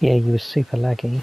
Yeah, you were super laggy.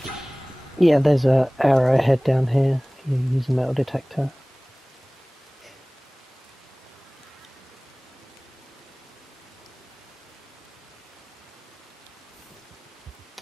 Yeah, there's a arrowhead down here. You use a metal detector.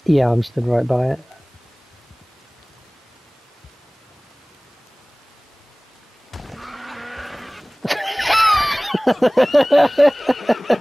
Yeah, I'm stood right by it.